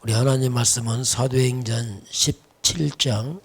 우리 하나님 말씀은 사도행전 17장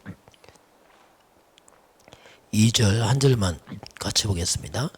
2절 한 절만 같이 보겠습니다.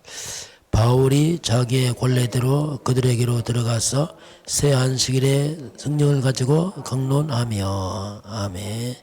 바울이 자기의 권례대로 그들에게로 들어가서 새 안식일에 성령을 가지고 강론하며 아멘.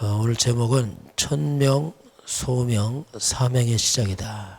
어, 오늘 제목은 천명, 소명, 사명의 시작이다.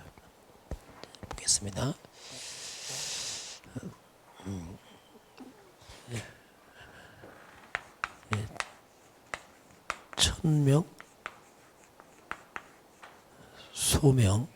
보겠습니다. 천명, 소명,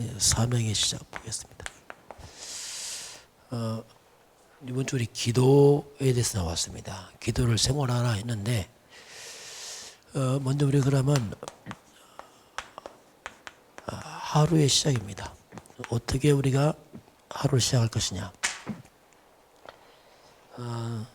예, 사명의 시작 보겠습니다. 어, 이번 주 우리 기도에 대해서 나왔습니다. 기도를 생활하라 했는데 어, 먼저 우리 그러면 아, 하루의 시작입니다. 어떻게 우리가 하루를 시작할 것이냐? 어,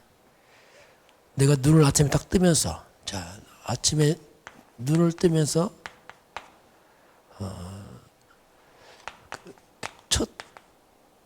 내가 눈을 아침에 딱 뜨면서 자 아침에 눈을 뜨면서 어, 그 첫,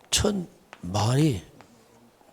첫 말이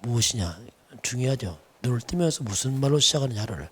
무엇이냐 중요하죠. 눈을 뜨면서 무슨 말로 시작하느냐 하루를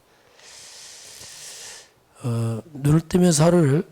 어, 눈을 뜨면서 하루를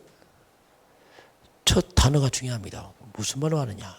첫 단어가 중요합니다. 무슨 말로 하느냐.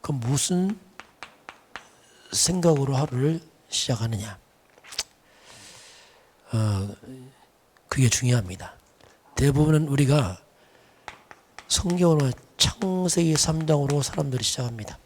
그 무슨 생각으로 하루를 시작하느냐. 어, 그게 중요합니다. 대부분은 우리가 성경으로 창세기 3장으로 사람들이 시작합니다.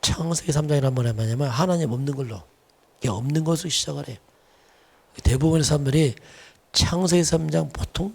창세기 3장이란 말이 뭐냐면 하나님 없는 걸로 없는 것으로 시작을 해요. 대부분의 사람들이 창세기 3장 보통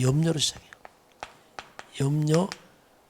염려로 시작해요. 염려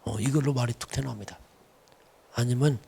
어, 이걸로 말이 툭 튀어나옵니다. 아니면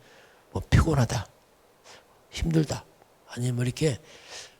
뭐 피곤하다, 힘들다, 아니면 이렇게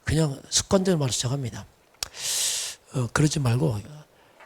그냥 습관적으로 말을 시작합니다. 어, 그러지 말고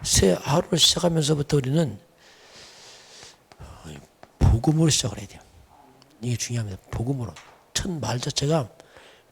새 하루를 시작하면서부터 우리는 어, 복음으로 시작을 해야 돼요. 이게 중요합니다. 복음으로 첫 말 자체가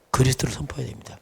그리스도를 선포해야 됩니다.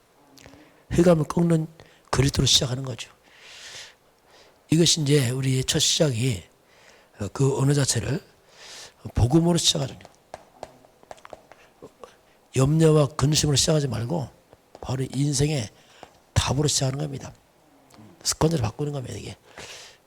흑암을 꺾는 그리스도로 시작하는 거죠. 이것이 이제 우리의 첫 시작이 어, 그 언어 자체를 복음으로 시작하는 염려와 근심으로 시작하지 말고 바로 인생의 답으로 시작하는 겁니다. 습관대로 바꾸는 겁니다. 이게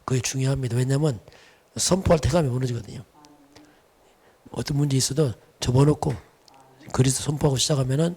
그게 중요합니다. 왜냐하면 선포할 태감이 무너지거든요. 어떤 문제 있어도 접어놓고 그리스도 선포하고 시작하면은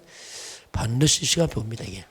반드시 시간표 옵니다. 이게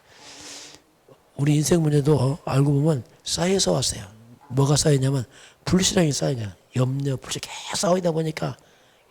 우리 인생 문제도 알고 보면 쌓여서 왔어요. 뭐가 쌓이냐면 불신앙이 쌓이냐 염려, 불신 계속 쌓이다 보니까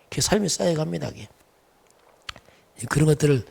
그 삶이 쌓여갑니다. 이게. 그런 것들을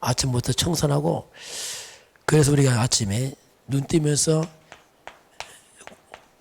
아침부터 청산하고 그래서 우리가 아침에 눈 뜨면서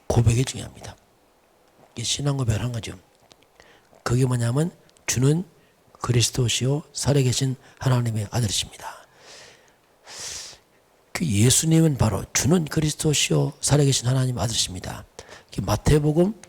고백이 중요합니다. 신앙 고백을 한 거죠. 그게 뭐냐면 주는 그리스도시요 살아계신 하나님의 아들이십니다. 그 예수님은 바로 주는 그리스도시요 살아계신 하나님 아들이십니다. 마태복음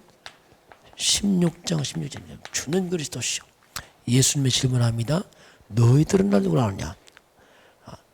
16장 16절 주는 그리스도시요 예수님의 질문합니다. 너희들은 날 누구라 하느냐?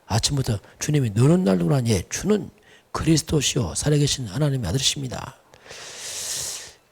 아침부터 주님이 너는 날 누구라 하냐? 예, 주는 그리스도시요 살아계신 하나님의 아들이십니다.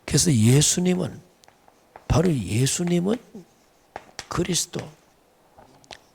그래서 예수님은 바로 예수님은 그리스도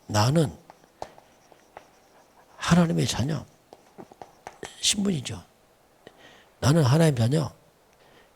나는 하나님의 자녀 신분이죠. 나는 하나님의 자녀.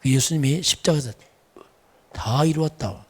그 예수님이 십자가에서 다 이루었다.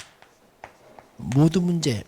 모든 문제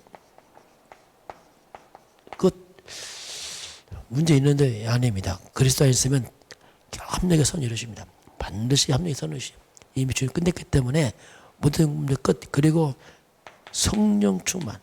끝 문제 있는데 아닙니다. 그리스도 있으면 합력의 선 이루십니다. 반드시 합력의 선을 이루시 이미 주님 끝냈기 때문에 모든 문제 끝 그리고 성령 충만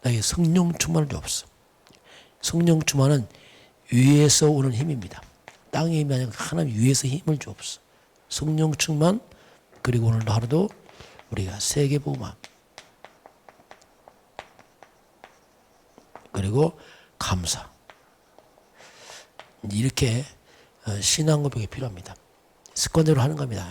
나에게 성령 충만은 없어. 성령 충만은 위에서 오는 힘입니다. 땅의 힘이 아니라 하나님 위에서 힘을 주옵소. 성령 충만 그리고 오늘 하루도 우리가 세계 복음 그리고 감사 이렇게 어, 신앙 고백이 필요합니다. 습관대로 하는 겁니다.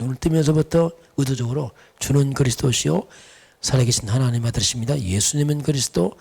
눈을 뜨면서부터 의도적으로 주는 그리스도시요 살아계신 하나님 아들이십니다. 예수님은 그리스도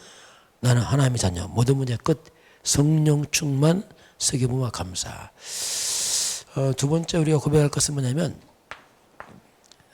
나는 하나님의 자녀 모든 문제 끝 성령 충만 세계복음화 감사 어, 두 번째 우리가 고백할 것은 뭐냐면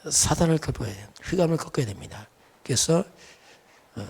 사단을 꺾어야. 흑암을 꺾어야 됩니다. 그래서 어,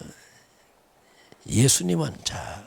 예수님은 자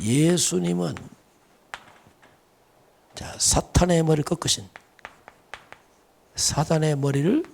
예수님은 자 사탄의 머리를 꺾으신 사단의 머리를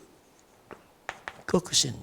꺾으신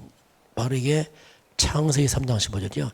바로 이게 창세기 3장 15절이요.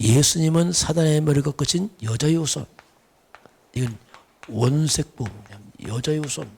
예수님은 사단의 머리를 꺾으신 여자의 후손. 이건 원색부 여자의 후손.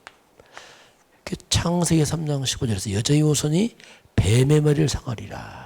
그 창세기 3장 15절에서 여자의 후손이 뱀의 머리를 상하리라.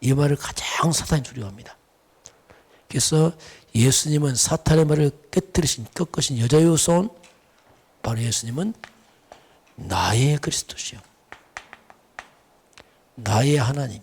이 말을 가장 사탄이 두려워합니다. 그래서 예수님은 사탄의 머리를 깨뜨리신 꺾으신 여자의 후손 바로 예수님은 나의 그리스도시요. 나의 하나님.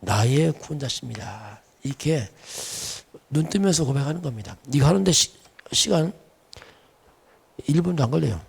나의 구원자십니다. 이렇게 눈 뜨면서 고백하는 겁니다. 이거 하는데 시, 시간 1분도 안 걸려요.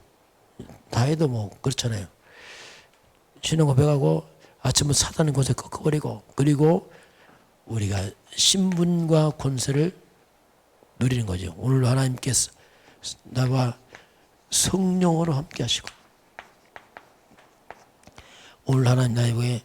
다 해도 뭐 그렇잖아요. 신앙 고백하고 아침은 사단의 곳에 꺾어버리고 그리고 우리가 신분과 권세를 누리는 거죠. 오늘 하나님께서 나와 성령으로 함께 하시고 오늘 하나님 나에게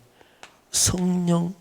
성령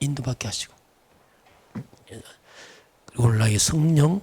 인도받게 하시고 오늘 나에게 성령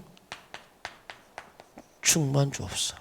충만 주옵소서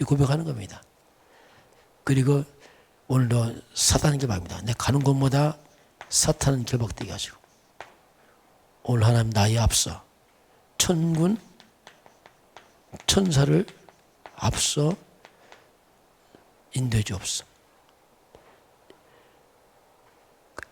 이 고백하는 겁니다. 그리고 오늘도 사단에게 말합니다. 내 가는 곳마다 사탄은 결박되게 하시고 오늘 하나님 나의 앞서 천군 천사를 앞서 인도해 주옵소서.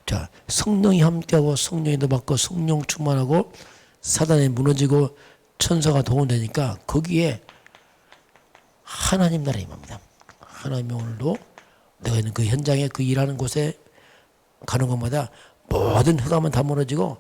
자, 성령이 함께하고 성령이 더 받고 성령 충만하고 사단이 무너지고 천사가 동원되니까 거기에 하나님 나라 임합니다. 하나님이 오늘도 내가 있는 그 현장에 그 일하는 곳에 가는 곳마다 모든 흑암은 다 무너지고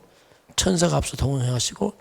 천사가 앞서 동원하시고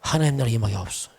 하나님 나라 임하게 없어.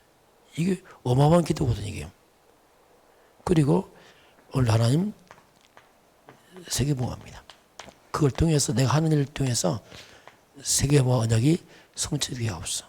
이게 어마어마한 기도거든요, 이게. 그리고 오늘 하나님 세계보호합니다. 그걸 통해서 내가 하는 일을 통해서 세계보호 언약이 성취되게 없어.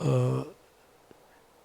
어,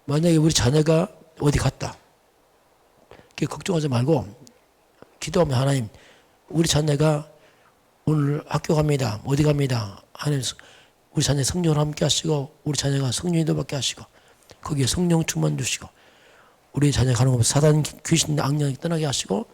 만약에 우리 자녀가 어디 갔다. 걱정하지 말고 기도하면 하나님 우리 자녀가 오늘 학교 갑니다. 어디 갑니다. 하나님 우리 자녀 성령을 함께 하시고 우리 자녀가 성령이도 받게 하시고 거기에 성령 충만 주시고 우리 자녀 가는 곳 사단 귀신 악령이 떠나게 하시고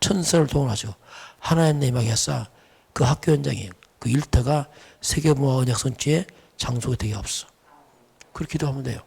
천사를 동원하시고 하나님 내임하게 하사 그 학교 현장에 그 일터가 세계보호 언약 선취의 장소가 되게 없어. 그렇게 기도하면 돼요.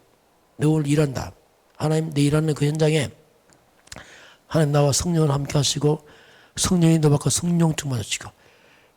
내 오늘 일한다. 하나님 내 일하는 그 현장에 하나님 나와 성령을 함께 하시고 성령이 더 받고 성령 충만하시고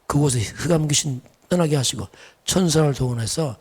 그곳에 흑암 귀신 떠나게 하시고 천사를 동원해서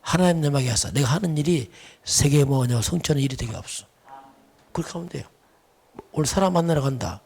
하나님 내막에 하사 내가 하는 일이 세계 뭐냐 성취하는 일이 되게 없어. 그렇게 하면 돼요. 오늘 사람 만나러 간다.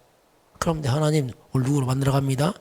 내 하나님 오늘 누구를 만나러 갑니다.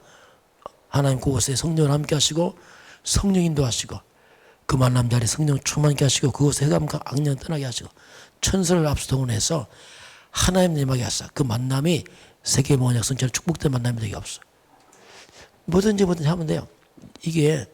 하나님 그곳에 성령을 함께 하시고 성령 인도하시고 그 만남 자리 성령 충만케 하시고 그곳에 흑암과 악령 떠나게 하시고 천사를 앞서 동원해서 하나님 내막에 하사 그 만남이 세계 뭐냐 성취하는 축복된 만남이 되게 없어. 뭐든지 뭐든지 하면 돼요. 이게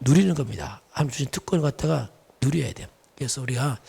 누리는 겁니다. 하나님 주신 특권을 갖다가 누려야 돼요. 그래서 우리가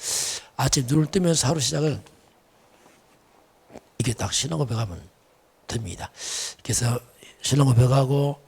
아침 눈을 뜨면서 하루 시작을 이게 딱 신앙 고백하면 됩니다. 그래서 신앙 고백하고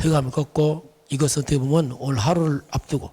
회감을 걷고 이것을 어떻게 보면 오늘 하루를 앞두고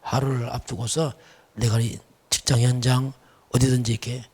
하루를 앞두고서 내가 이 직장 현장 어디든지 이렇게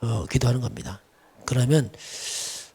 어, 기도하는 겁니다. 그러면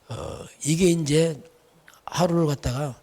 어, 이게 이제 하루를 갖다가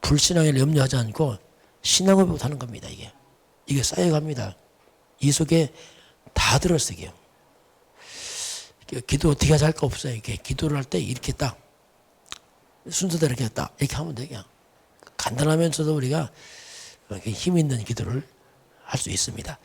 불신앙을 염려하지 않고 신앙을 하는 겁니다. 이게 이게 쌓여갑니다. 이 속에 다 들었어 이게. 기도 어떻게 하지 할거 없어요. 이게 기도를 할 때 이렇게 딱 순서대로 이렇게 딱 이렇게 하면 돼 그냥 간단하면서도 우리가 힘 있는 기도를 할 수 있습니다.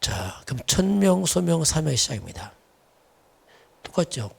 자, 그럼 천명, 소명, 사명의 시작입니다. 똑같죠?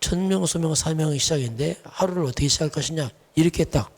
천명, 소명, 사명의 시작인데 하루를 어떻게 시작할 것이냐 이렇게 딱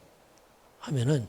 하면은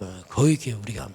어, 거의 이렇게 우리가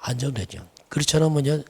안정되죠. 그렇지 않으면요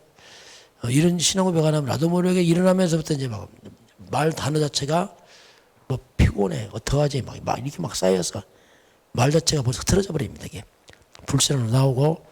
어, 이런 신앙고백 안 하면 나도 모르게 일어나면서부터 이제 막 말 단어 자체가 뭐 피곤해 어떡하지 막, 막 이렇게 막 쌓여서 말 자체가 벌써 틀어져 버립니다 이게 불신으로 나오고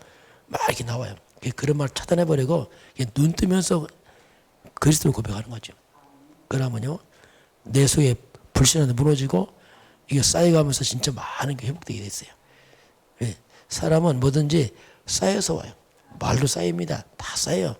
막 이렇게 나와요 그런 말 차단해 버리고 그냥 눈 뜨면서 그리스도를 고백하는 거죠. 그러면요 내 속에 불신이 무너지고 이게 쌓여가면서 진짜 많은 게 회복되게 됐어요. 예. 사람은 뭐든지 쌓여서 와요. 말로 쌓입니다. 다 쌓여요.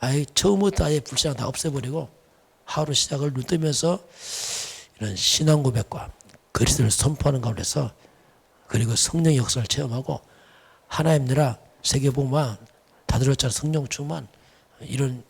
아예 처음부터 아예 불신앙 다 없애버리고 하루 시작을 눈 뜨면서 이런 신앙 고백과 그리스도를 선포하는 가운데서 그리고 성령 역사를 체험하고 하나님 나라 세계복음만 다 들었잖아 성령 충만 이런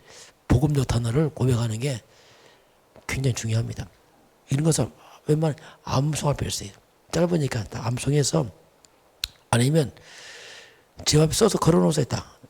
복음적 단어를 고백하는 게 굉장히 중요합니다. 이런 것을 웬만하면 암송할 필요 있어요. 짧으니까 다 암송해서 아니면 집 앞에 써서 걸어놓으세요. 딱.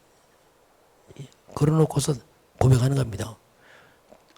걸어놓고서 고백하는 겁니다.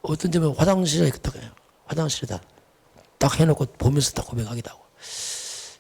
어떤 점은 화장실에 딱 화장실에다 딱 해놓고 보면서 딱 고백하기도 하고.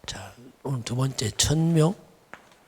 자, 오늘 두 번째 천명,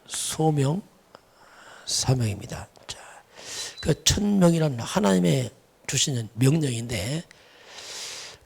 소명, 사명입니다. 자, 그 천명이란 하나님의 주시는 명령인데,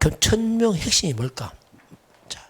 그럼 천명 핵심이 뭘까? 자,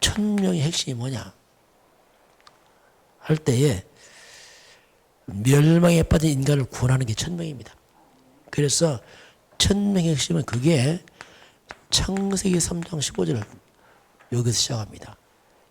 천명의 핵심이 뭐냐? 할 때에 멸망에 빠진 인간을 구원하는 게 천명입니다. 그래서 천명의 핵심은 그게 창세기 3장 15절을 여기서 시작합니다.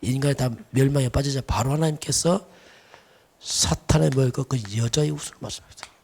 인간이 다 멸망에 빠지자 바로 하나님께서 사탄의 머리를 꺾은 여자의 우수를 말씀하셨어요.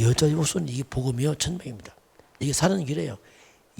여자의 우수는 이게 복음이요 천명입니다. 이게 사는 길이에요.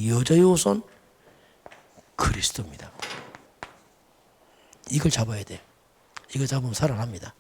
여자의 우수는 그리스도입니다. 이걸 잡아야 돼. 이거 잡으면 살아납니다.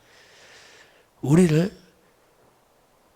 우리를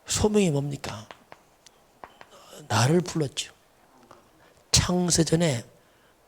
소명이 뭡니까? 나를 불렀죠. 창세전에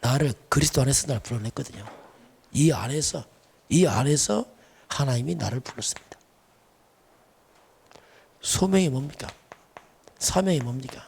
나를 그리스도 안에서 나를 불러냈거든요. 이 안에서 이 안에서 하나님이 나를 불렀습니다. 소명이 뭡니까? 사명이 뭡니까?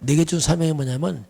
내게 준 사명이 뭐냐면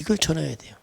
이걸 전해야 돼요.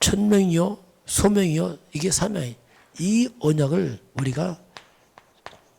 천명이요, 소명이요, 이게 사명이. 이 언약을 우리가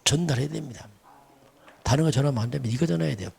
전달해야 됩니다. 다른 거 전하면 안 됩니다. 이거 전해야 돼요.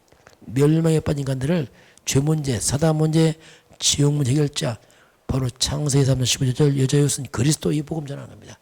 멸망에 빠진 인간들을 죄 문제, 사다 문제, 지옥 문제 해결자, 바로 창세기 3년 15절 여자의 옷은 그리스도 이 복음 전하는 겁니다.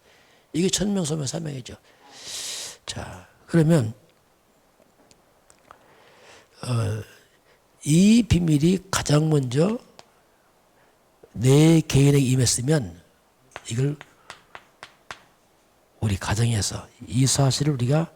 이게 천명, 소명, 사명이죠. 자, 그러면 어, 이 비밀이 가장 먼저 내 개인에게 임했으면 이걸 우리 가정에서 이 사실을 우리가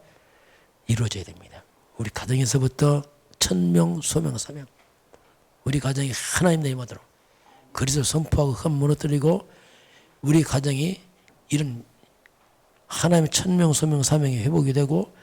이루어져야 됩니다. 우리 가정에서부터 천명, 소명, 사명. 우리 가정이 하나님 내 힘으로 그리스도 선포하고 흠 무너뜨리고 우리 가정이 이런 하나님의 천명, 소명, 사명이 회복이 되고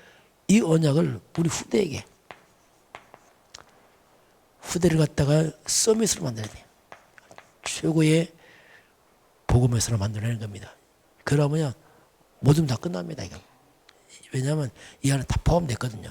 이 언약을 우리 후대에게 후대를 갖다가 서밋으로 만들어야 돼요. 최고의 복음에서로 만들어내는 겁니다. 그러면 모든 다 끝납니다. 이거. 왜냐하면 이 안에 다 포함됐거든요.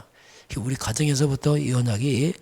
우리 가정에서부터 이 언약이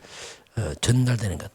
어, 전달되는 것.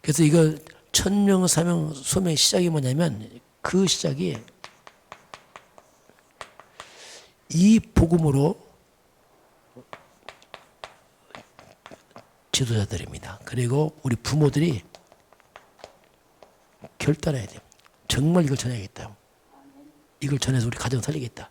그래서 이거 천명, 사명, 소명의 시작이 뭐냐면 그 시작이 이 복음으로 지도자들입니다. 그리고 우리 부모들이 결단해야 돼요. 정말 이걸 전해야겠다. 이걸 전해서 우리 가정 살리겠다.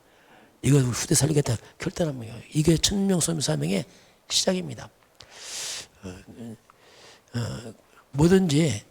이걸 우리 후대 살리겠다. 결단하면 거예요. 이게 천명, 소명, 사명의 시작입니다. 어, 어, 뭐든지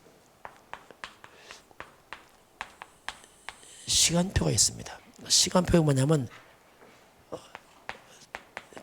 시간표가 있습니다. 시간표가 뭐냐면 어,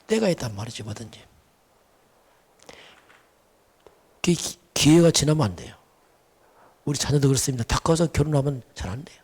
때가 있단 말이죠. 뭐든지. 기, 기회가 지나면 안 돼요. 우리 자녀도 그렇습니다. 다 커서 결혼하면 잘 안 돼요.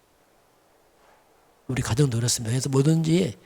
우리 가정도 그렇습니다. 그래서 뭐든지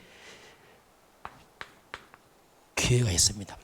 기회가 있습니다.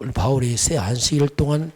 오늘 바울이 새 안식일 동안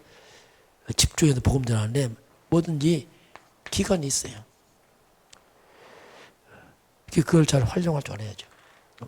집중해서 복음 전하는데 뭐든지 기간이 있어요. 그걸 잘 활용할 줄 알아야죠.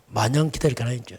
마냥 기다릴 건 아니죠.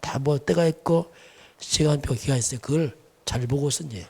다 뭐 때가 있고 시간표 기간이 있어요. 그걸 잘 보고서 이제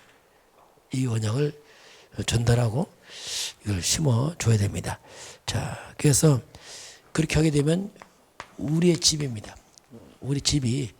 이 언약을 전달하고 이걸 심어 줘야 됩니다. 자, 그래서 그렇게 하게 되면 우리의 집입니다. 우리 집이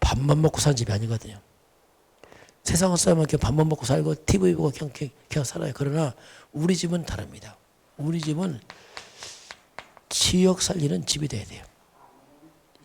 밥만 먹고 사는 집이 아니거든요. 세상 사람은 이렇게 밥만 먹고 살고 TV 보고 그냥, 그냥, 그냥 살아요. 그러나 우리 집은 다릅니다. 우리 집은 지역 살리는 집이 돼야 돼요.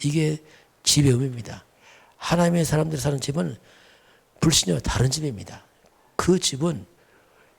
이게 집의 의미입니다. 하나님의 사람들이 사는 집은 불신자와 다른 집입니다. 그 집은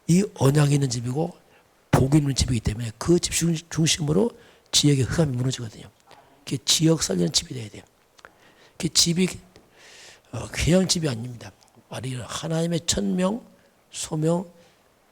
이 언약이 있는 집이고 복이 있는 집이기 때문에 그 집 중심으로 지역의 흑암이 무너지거든요. 그게 지역 살리는 집이 돼야 돼요. 그 집이 어, 그냥 집이 아닙니다. 말이 하나님의 천명, 소명,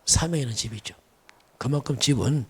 사명이 있는 집이죠. 그만큼 집은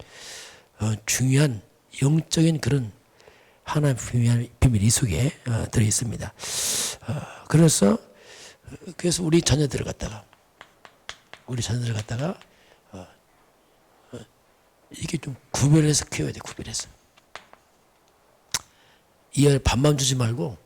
어, 중요한 영적인 그런 하나의 비밀, 비밀이 이 속에 어, 들어 있습니다. 어, 그래서 어, 그래서 우리 자녀들을 갖다가 우리 자녀들을 갖다가 어, 어, 이게 좀 구별해서 키워야 돼 구별해서 이 아이를 밥만 주지 말고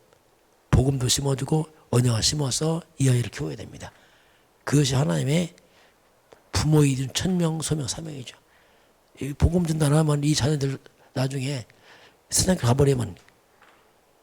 복음도 심어주고 언영을 심어서 이 아이를 키워야 됩니다. 그것이 하나님의 부모이 준 천명, 소명, 사명이죠. 이 복음 준다 하면 이 자녀들 나중에 세상 가버리면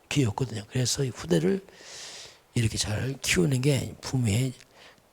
기회 없거든요. 그래서 이 후대를 이렇게 잘 키우는 게 부모의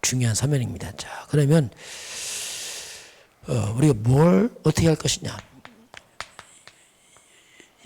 중요한 사명입니다. 자, 그러면 어, 우리가 뭘 어떻게 할 것이냐?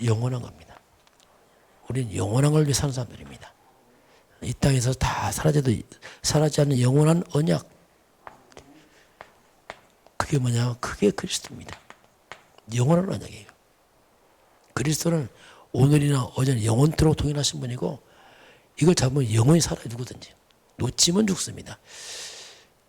영원한 겁니다. 우리는 영원한 걸 위해 사는 사람들입니다. 이 땅에서 다 사라져도 사라지지 않는 영원한 언약. 그게 뭐냐? 그게 그리스도입니다. 영원한 언약이에요. 그리스도는 오늘이나 어제는 영원토록 동일하신 분이고 이걸 잡으면 영원히 살아요 누구든지 놓치면 죽습니다.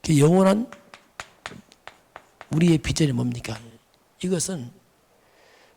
그 영원한 우리의 비전이 뭡니까? 이것은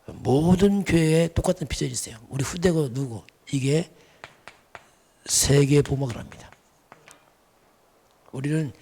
모든 교회에 똑같은 비전이 있어요. 우리 후대가 누구? 이게 세계 보목을 합니다. 우리는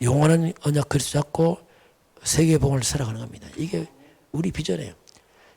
영원한 언약 그리스도 잡고 세계 보목을 살아가는 겁니다. 이게 우리 비전이에요.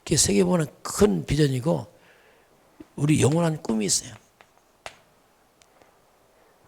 그 세계 보목은 큰 비전이고 우리 영원한 꿈이 있어요.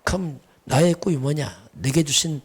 그럼 나의 꿈이 뭐냐? 내게 주신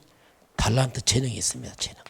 달란트 재능이 있습니다. 재능.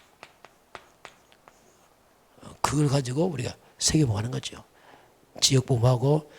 어, 그걸 가지고 우리가 세계보하는 거죠. 지역보험하고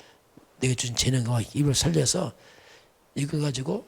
내가 주신 재능과 입을 살려서 이걸 가지고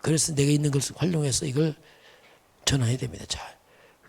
그래서 내가 있는 것을 활용해서 이걸 전환해야 됩니다. 자,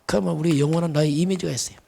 그러면 우리 영원한 나의 이미지가 있어요.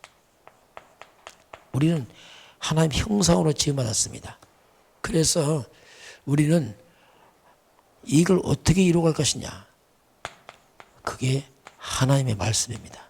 우리는 하나님 형상으로 지음받았습니다. 그래서 우리는 이걸 어떻게 이루어갈 것이냐. 그게 하나님의 말씀입니다.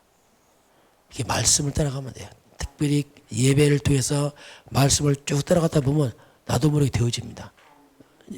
이게 말씀을 따라가면 돼요. 특별히 예배를 통해서 말씀을 쭉 따라가다 보면 나도 모르게 되어집니다.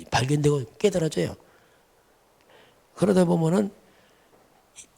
발견되고 깨달아져요. 그러다 보면은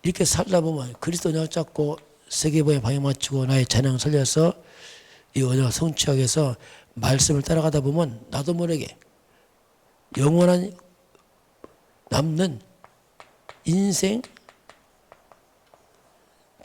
이렇게 살다 보면 그리스도 언약 잡고 세계보에 방향 맞추고 나의 재능 살려서 이 언약을 성취하기 위해서 말씀을 따라가다 보면 나도 모르게 영원한 남는 인생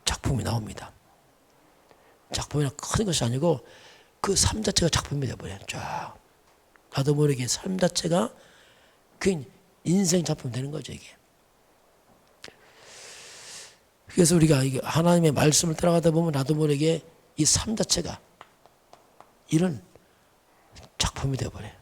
작품이 나옵니다. 작품이나 큰 것이 아니고 그 삶 자체가 작품이 되어버려요. 쫙. 나도 모르게 삶 자체가 그 인생 작품 되는 거죠, 이게. 그래서 우리가 하나님의 말씀을 따라가다 보면 나도 모르게 이 삶 자체가 이런 작품이 되어버려요.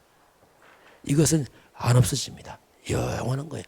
이것은 안 없어집니다. 영원한 거예요.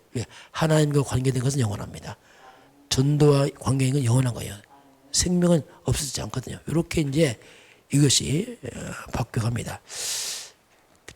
하나님과 관계된 것은 영원합니다. 전도와 관계인 건 영원한 거예요. 생명은 없어지지 않거든요. 이렇게 이제 이것이 어, 바뀌어갑니다.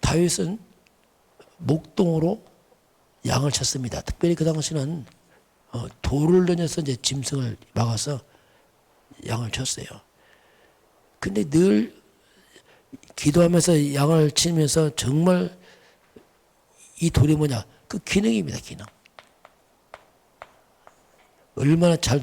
다윗은 목동으로 양을 쳤습니다. 특별히 그 당시는 어, 돌을 던져서 이제 짐승을 막아서 양을 쳤어요. 근데 늘 기도하면서 양을 치면서 정말 이 돌이 뭐냐? 그 기능입니다, 기능. 얼마나 잘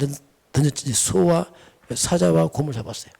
던졌지 소와 사자와 곰을 잡았어요.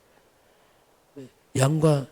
양과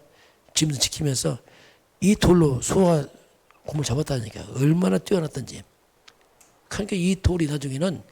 짐승 지키면서 이 돌로 소와 곰을 잡았다니까 얼마나 뛰어났던지. 그러니까 이 돌이 나중에는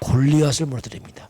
골리앗을 무너뜨립니다.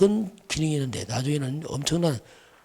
작은 기능이 있는데 나중에는 엄청난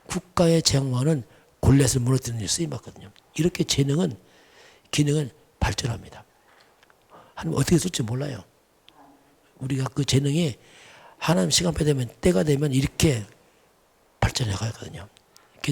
국가의 재앙만은 골리앗을 무너뜨리는 일에 쓰임 받거든요. 이렇게 재능은 기능은 발전합니다. 하나님 어떻게 쓸지 몰라요. 우리가 그 재능이 하나님 시간표 되면 때가 되면 이렇게 발전해 가거든요.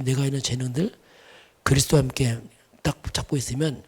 내가 있는 재능들 그리스도와 함께 딱 잡고 있으면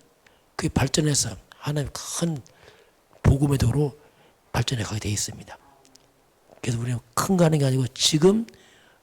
그게 발전해서 하나님 큰 복음의 도로 발전해 가게 되어 있습니다. 그래서 우리는 큰 거 하는 게 아니고 지금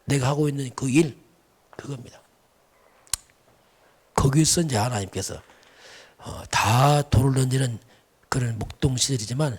내가 하고 있는 그 일 그겁니다. 거기서 이제 하나님께서 어, 다 돌을 던지는 그런 목동 시절이지만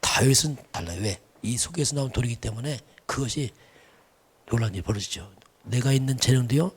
다윗은 달라요. 왜? 이 속에서 나온 돌이기 때문에 그것이 논란이 벌어지죠. 내가 있는 재능도요,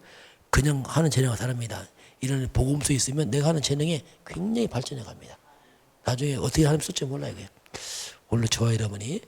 그냥 하는 재능과 다릅니다. 이런 복음서 있으면 내가 하는 재능이 굉장히 발전해 갑니다. 나중에 어떻게 하면 쓸지 몰라요. 오늘 저와 여러분이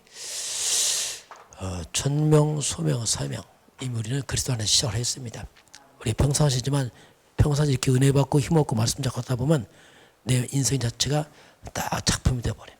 어, 천명, 소명, 사명 이 우리는 그리스도 안에 시작을 했습니다. 우리 평상시지만 평상시 이렇게 은혜 받고 힘없고 말씀 잡고 하다 보면 내 인생 자체가 딱 작품이 되어버려요.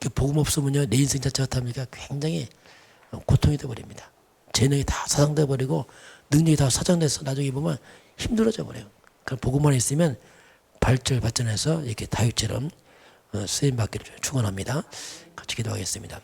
그 복음 없으면요 내 인생 자체가 답니까 굉장히 고통이 되어버립니다. 재능이 다 사장돼 버리고 능력이 다 사장돼서 나중에 보면 힘들어져 버려요. 그 복음만 있으면 발전 발전해서 이렇게 다윗처럼 어, 쓰임 받기를 축원합니다. 같이 기도하겠습니다.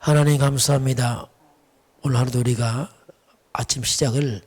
하나님 감사합니다. 오늘 하루도 우리가 아침 시작을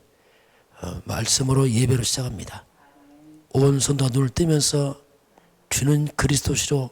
어, 말씀으로 예배로 시작합니다. 온 손도 눈을 뜨면서 주는 그리스도시로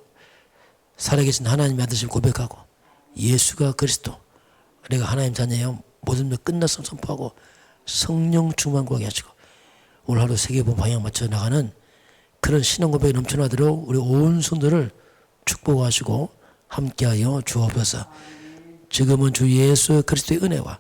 살아계신 하나님 아들을 고백하고 예수가 그리스도 내가 하나님 자녀여 모든 것 끝났음 선포하고 성령 충만 구하게 하시고 오늘 하루 세계본 방향 맞춰 나가는 그런 신앙 고백이 넘쳐나도록 우리 온 손들을 축복하시고 함께하여 주옵소서. 지금은 주 예수 그리스도의 은혜와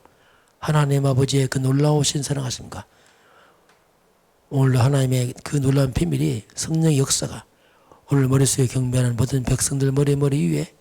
하나님 아버지의 그 놀라우신 사랑하심과 오늘 하나님의 그 놀라운 비밀이 성령의 역사가 오늘 머릿속에 경배하는 모든 백성들 머리 머리 위에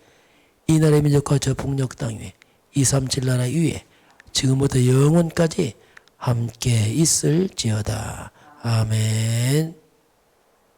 이 나라의 민족과 저 북녘 땅 위에 이삼칠 나라 위에 지금부터 영원까지 함께 있을지어다. 아멘.